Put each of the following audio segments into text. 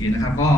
เคนะครับ ก็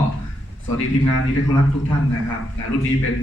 สวัสดีทีมงานอีเล็กโทรลักทุกท่านนะครับนะรุ่นนี้เป็น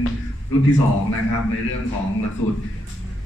รุ่นที่ 2 นะครับ ในเรื่องของหลักสูตร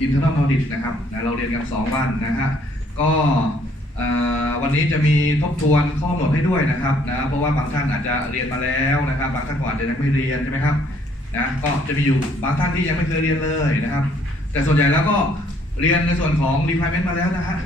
internal audit นะครับนะเราเรียนกัน 2 วันนะฮะก็วันนี้จะมีทบทวนข้อกำหนดให้ด้วยนะครับนะเพราะว่าบางท่านอาจจะเรียนมาแล้วนะครับ บางท่านก็อาจจะยังไม่เรียนใช่ไหมครับนะก็จะมีอยู่บางท่านที่ยังไม่เคยเรียนเลยนะครับ แต่ส่วนใหญ่แล้วก็เรียนในส่วนของ requirement มาแล้วนะฮะ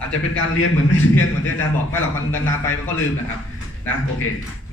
อาจจะเป็นการเรียนเหมือนไม่เรียนเหมือนที่อาจารย์บอกไม่หรอกมันนานๆไปมันก็ลืมนะครับ นะโอเค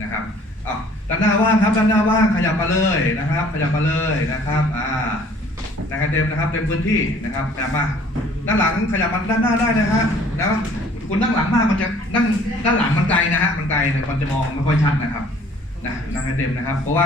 นะครับอะด้านหน้าว่างครับด้านหน้าว่างขยับมาเลยนะครับ ขยับมาเลยนะครับอ่านะครับเต็มนะครับเต็มพื้นที่นะครับขยับมาด้านหลังขยับมาด้านหน้าได้นะฮะนะคุณนั่งหลังมากมันจะนั่งด้านหลังมันไกลนะฮะมันไกลนะมันจะมองไม่ค่อยชัดนะครับนะนั่งให้เต็มนะครับ เพราะว่า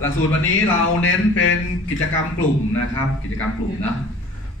หลักสูตรวันนี้เราเน้นเป็นกิจกรรมกลุ่มนะครับ กิจกรรมกลุ่มนะ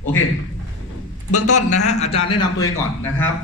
โอเค เบื้องต้นนะฮะอาจารย์แนะนำตัวเองก่อนนะครับ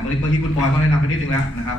เมื่อกี้เมื่อกี้คุณปอยก็แนะนำไปนิดนึงแล้วนะครับ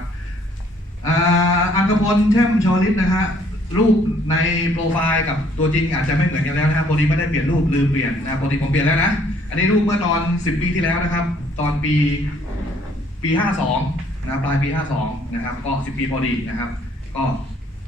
อ่าอังกพลเทมชอลิตนะฮะรูปในโปรไฟล์กับตัวจริงอาจจะไม่เหมือนกันแล้วนะฮะพอดีไม่ได้เปลี่ยนรูปลืมเปลี่ยนนะพอดีผมเปลี่ยนแล้วนะ อันนี้รูปเมื่อตอน 10 ปีที่แล้วนะครับ ตอนปีปี 52 นะปลายปี 52 นะครับ ก็ 10 ปีพอดีนะครับ ก็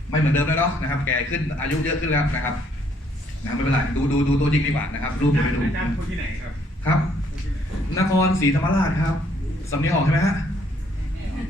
ไม่เหมือนเดิมแล้วเนาะนะครับ แก่ขึ้นอายุเยอะขึ้นแล้วนะครับนะไม่เป็นไรดูดูดูตัวจริงดีกว่านะครับ รูปอาเดี๋ยวไปดูจารย์คนที่ไหนครับครับคนที่ไหนนครศรีธรรมราชครับสำเนียงออกใช่ไหมฮะ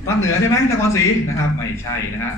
ภาคเหนือใช่ไหมนครศรีนะครับ ไม่ใช่นะฮะ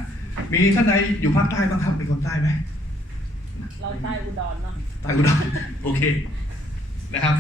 มีท่านใดอยู่ภาคใต้บ้างครับมีคนใต้ไหมเราใต้อุดรเนาะใต้อุดรโอเคนะครับ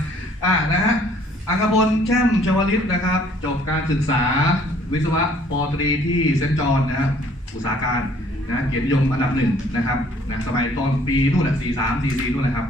อ่านะฮะอังคพลแช่มชวลิตนะครับ จบการศึกษาวิศวะปอตรีที่เซนต์จอห์นนะครับอุตสาหการนะเกียรตินิยมอันดับหนึ่งนะครับนะสมัยตอนปีนู่นแหละสี่สามสี่สี่นู่นนะครับ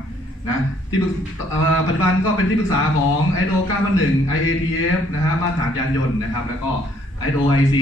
นะที่ปรึกเอ่อปัจจุบันก็เป็นที่ปรึกษาของ ISO 911 IATF นะฮะมาตรฐานยานยนต์นะครับ แล้วก็ ISO IC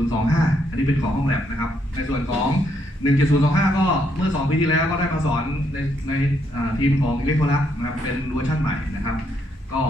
17025 อันนี้เป็นของห้องแลบนะครับ ในส่วนของ 17025 ก็เมื่อ 2 ปีที่แล้วก็ได้มาสอนในในทีมของอิเล็กโทรลักนะครับ เป็นเวอร์ชันใหม่นะครับ ก็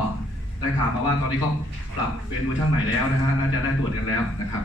ได้ข่าวมาว่าตอนนี้ก็ปรับเป็นเวอร์ชันใหม่แล้วนะฮะ น่าจะได้ตรวจกันแล้วนะครับ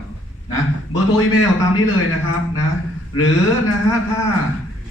นะเบอร์โทรอีเมลตามนี้เลยนะครับนะหรือนะฮะถ้า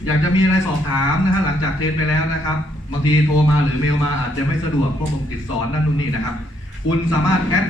อยากจะมีอะไรสอบถามนะฮะหลังจากเทรนไปแล้วนะครับบางทีโทรมาหรือเมลมาอาจจะไม่สะดวกเพราะผมติดสอนนั่นนู่นนี่นะครับ คุณสามารถแอด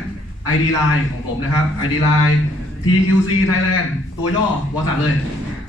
ID Line ของผมนะครับ ID Line TQC Thailand ตัวย่อบริษัทเลย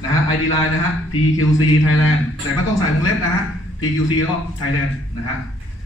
นะฮะ ID Line นะฮะ TQC Thailand แต่ไม่ต้องใส่วงเล็บนะฮะ TQC แล้วก็ Thailand นะฮะ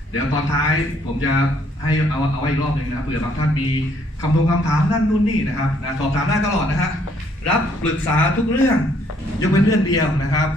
เดี๋ยวตอนท้ายผมจะให้เอาเอาไว้อีกรอบหนึ่งนะครับเผื่อบางท่านมีคำทงคำถามนั่นนู่นนี่นะครับนะสอบถามได้ตลอดนะฮะรับปรึกษาทุกเรื่องยกเว้นเรื่องเดียวนะครับ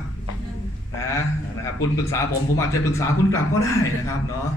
นะนะครับคุณปรึกษาผมผมอาจจะปรึกษาคุณกลับก็ได้นะครับเนาะ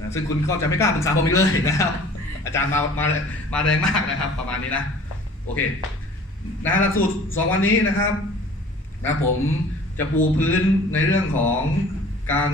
นะซึ่งคุณก็จะไม่กล้าปรึกษาผมอีกเลยนะครับ อาจารย์มามามาแรงมากนะครับ ประมาณนี้นะโอเคนะหลักสูตรสองวันนี้นะครับนะผมจะปูพื้นในเรื่องของการ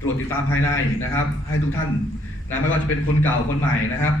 ตรวจติดตามภายในนะครับ ให้ทุกท่านนะไม่ว่าจะเป็นคนเก่าคนใหม่นะครับ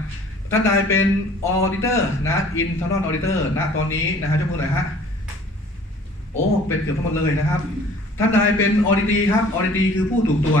ท่านใดเป็น auditor นะ internal auditor ณตอนนี้นะฮะเจ้าคุณหน่อยฮะโอ้เป็นเกือบทั้งหมดเลยนะครับ ท่านใดเป็นออดิตีครับออดิตีคือผู้ถูกตัว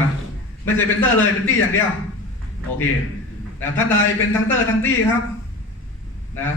ไม่ใช่เป็นเตอร์เลยเป็นตี้อย่างเดียวโอเค นะท่านใดเป็นทั้งเตอร์ทั้งตี้ครับนะ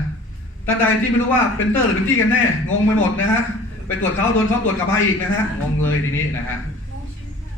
ท่านใดที่ไม่รู้ว่าเป็นเตอร์หรือเป็นตี้กันแน่งงไปหมดนะฮะไปตรวจเขาโดนเขาตรวจกลับมาอีกนะฮะงงเลยทีนี้นะฮะ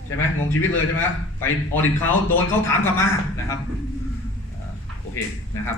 ใช่ไหมงงชีวิตเลยใช่ไหมไปออดิตเขาโดนเขาถามกลับมานะครับโอเคนะครับ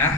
นะ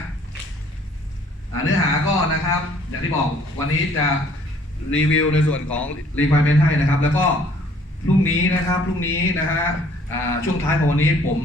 เนื้อหาก็นะครับ อย่างที่บอกวันนี้จะรีวิวในส่วนของ requirement ให้นะครับ แล้วก็ พรุ่งนี้นะครับพรุ่งนี้นะฮะช่วงท้ายของวันนี้ผม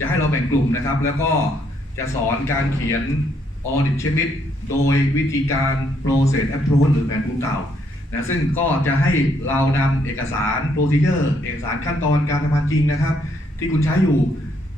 จะให้เราแบ่งกลุ่มนะครับ แล้วก็จะสอนการเขียน audit checklist โดยวิธีการ process approach หรือแผนภูมิเก่านะซึ่งก็จะให้เรานำเอกสาร procedure เอกสารขั้นตอนการทำงานจริงนะครับ ที่คุณใช้อยู่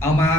เอามา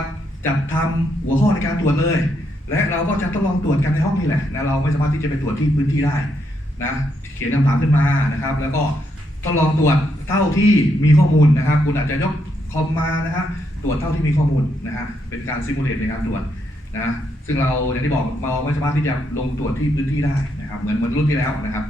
จัดทำหัวข้อในการตรวจเลย และเราก็จะทดลองตรวจกันในห้องนี่แหละนะเราไม่สามารถที่จะไปตรวจที่พื้นที่ได้นะเขียนคำถามขึ้นมานะครับ แล้วก็ทดลองตรวจ เท่าที่มีข้อมูลนะครับ คุณอาจจะยกคอมมานะครับตรวจเท่าที่มีข้อมูลนะฮะเป็นการซิมูเลตในการตรวจนะซึ่งเราอย่างที่บอกเราไม่สามารถที่จะลงตรวจที่พื้นที่ได้นะครับ เหมือนเหมือนรุ่นที่แล้วนะครับ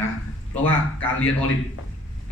นะเพราะว่าการเรียนออริต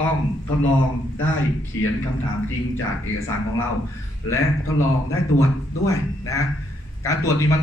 ต้องทดลองได้เขียนคำถามจริงจากเอกสารของเรา และทดลองได้ตรวจด้วยนะฮะการตรวจนี่มัน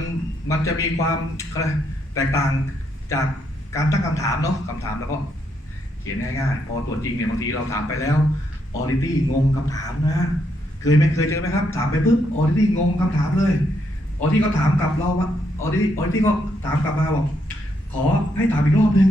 มันจะมีความอะไรแตกต่างจากการตั้งคำถามเนาะคำถามแล้วก็ เขียนง่ายๆ พอตรวจจริงเนี่ยบางทีเราถามไปแล้วออดิตี้งงคำถามนะ เคยไหมเคยเจอไหมครับ ถามไปปุ๊บออดิตี้งงคำถามเลยออดิตี้ก็ถามกลับเราว่าออดิตี้ออดิตี้ก็ถามกลับมาบอกขอให้ถามอีกรอบหนึ่ง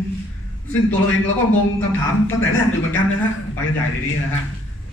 ซึ่งตัวเราเองเราก็งงคำถามตั้งแต่แรกอยู่เหมือนกันนะฮะไปกันใหญ่ทีนี้นะฮะ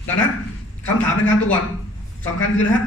ดังนั้นคำถามในการตรวจสำคัญคือนะฮะ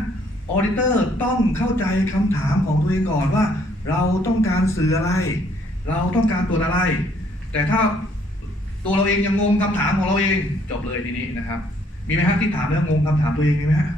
ออเดเตอร์ต้องเข้าใจคำถามของตัวเองก่อนว่า เราต้องการสื่ออะไร เราต้องการตรวจอะไร แต่ถ้า ตัวเราเองยังงงคำถามของเราเองจบเลยทีนี้นะครับ มีไหมฮะที่ถามแล้วงงคำถามตัวเองมีไหมฮะ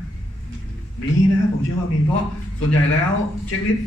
มีนะครับผมเชื่อว่ามีเพราะส่วนใหญ่แล้วเช็คลิสต์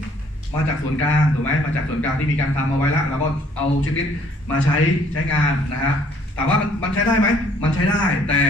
มาจากส่วนกลางถูกไหมมาจากส่วนกลางที่มีการทำเอาไว้แล้วเราก็เอาเช็คลิสต์มาใช้ใช้งานนะฮะถามว่ามันมันใช้ได้ไหมมันใช้ได้แต่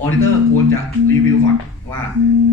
ออเดเตอร์ควรจะรีวิวก่อนว่า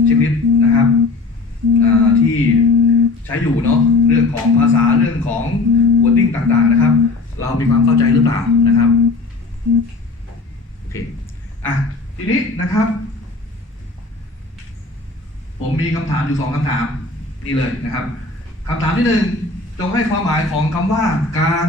เช็คลิสต์นะครับที่ใช้อยู่เนาะเรื่องของภาษาเรื่องของ wording ต่างๆนะครับ เรามีความเข้าใจหรือเปล่านะครับโอเคอะที นี้นะครับ ผมมีคำถามอยู่สองคำถามนี่เลยนะครับคำถามที่หนึ่งจงให้ความหมายของคำว่าการ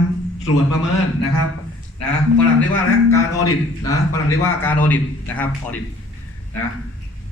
ตรวจประเมินนะครับนะฝรั่งเรียกว่านะการออดิตนะฝรั่งเรียกว่าการออดิตนะครับออดิตนะ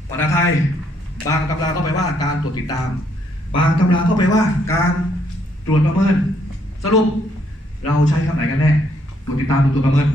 ภาษาไทยบางตำราก็ไปว่าการตรวจติดตาม บางตำราก็ไปว่าการตรวจประเมิน สรุปเราใช้คำไหนกันแน่ตรวจติดตามหรือตรวจประเมิน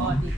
ออดิต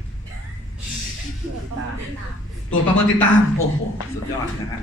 ตรวจประเมินติดตาม โอ้โห สุดยอดนะฮะ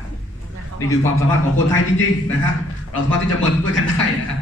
นี่คือความสามารถของคนไทยจริงๆนะฮะ เราสามารถที่จะเหมือนด้วยกันได้นะฮะ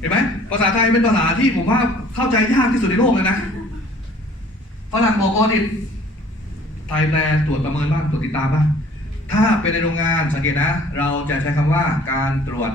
เห็นไหม ภาษาไทยเป็นภาษาที่ผมว่าเข้าใจยากที่สุดในโลกเลยนะ ฝรั่งบอกออดิต ไทยแปลตรวจประเมินบ้าง ตรวจติดตามบ้าง ถ้าเป็นในโรงงานสังเกตนะ เราจะใช้คำว่าการตรวจ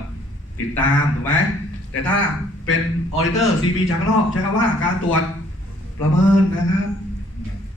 ติดตาม ถูกไหม แต่ถ้าเป็นออเดเตอร์ CB จากข้างนอกใช้คำว่าการตรวจ ประเมินนะครับ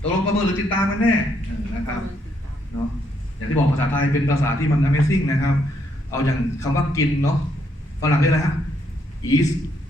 ตกลงประเมินหรือติดตามกันแน่เออนะครับเนาะอย่างที่บอกภาษาไทยเป็นภาษาที่มัน Amazing นะครับ เอาอย่างคำว่ากินเนาะฝรั่งเรียกอะไรฮะ eat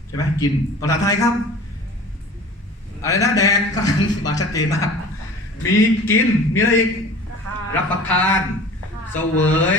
ใช่ไหมกินภาษาไทยครับ อะไรนะแดกมาชัดเจนมาก มีกิน มีอะไรอีก รับประทานเสวย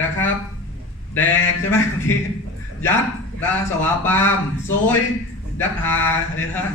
นะครับ แดกใช่ไหมบางทียัดนะสวาปามโซย ยัดหาเนี่ยนะ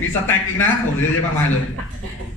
มีสแต็กอีกนะโอ้โหเยอะแยะมากมายเลย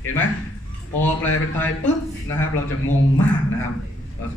เห็นไหมพอแปลเป็นไทยปุ๊บนะครับ เราจะงงมากนะครับ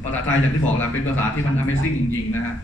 ภาษาไทยอย่างที่บอกแล้วเป็นภาษาที่มัน Amazing จริงๆนะฮะ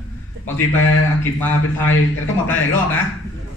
บางทีแปลอังกฤษมาเป็นไทยยังต้องมาแปลอีกรอบนะ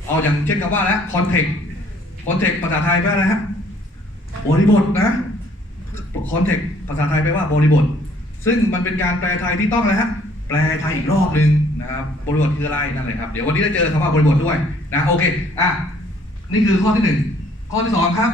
เอาอย่างเช่นคำว่าแล้ว context context ภาษาไทยแปลอะไรฮะบริบทนะ context ภาษาไทยแปลว่าบริบท ซึ่งมันเป็นการแปลไทยที่ต้องอะไรฮะ แปลไทยอีกรอบหนึ่งนะครับบริบทคืออะไรนั่นเลยครับเดี๋ยววันนี้จะเจอคำว่าบริบทด้วยนะโอเคอะนี่คือข้อที่หนึ่งข้อที่สองครับ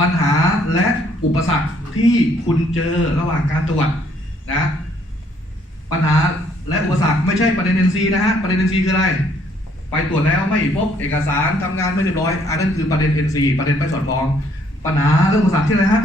ปัญหาและอุปสรรคที่คุณเจอระหว่างการตรวจนะปัญหาและอุปสรรคไม่ใช่ประเด็น NC นะฮะประเด็น NC คืออะไร ไปตรวจแล้วไม่พบเอกสารทำงานไม่เรียบร้อยอันนั้นคือประเด็น NC ประเด็นไม่สอดคล้อง ปัญหาเรื่องอุปสรรคที่อะไรฮะ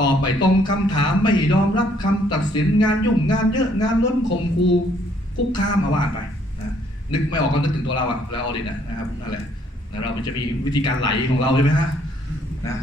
ตอบไปตรงคำถามไม่ยอมรับคำตัดสินงานยุ่งงานเยอะงานล้นข่มคูคุกคามมาว่าไปนะนึกไม่ออกก็นึกถึงตัวเราอะแล้วออดิตอะนะครับนั่นแหละนะเราจะมีวิธีการไหลของเราใช่ไหมฮะนะ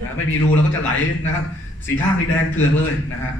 นะไม่มีรูเราก็จะไหลนะครับสีข้างสีแดงเกลือเลยนะฮะ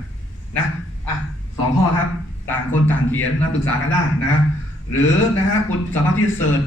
นะอะสองข้อครับ ต่างคนต่างเขียนนะปรึกษากันได้นะหรือนะฮะคุณสามารถที่จะเสิร์ช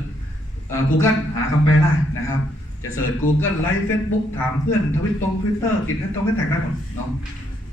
เอ่อ Google หาคำแปลได้นะครับ จะเสิร์ช Google ไลฟ์เฟซบุ๊กถามเพื่อนทวิตตรงทวิตเตอร์ติดแฮชตรงแฮชแท็กได้หมดเนาะ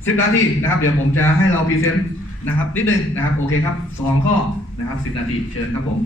สิบนาทีนะครับ เดี๋ยวผมจะให้เราพรีเซนต์นะครับนิดนึงนะครับ โอเคครับสองข้อนะครับสิบนาทีเชิญครับผม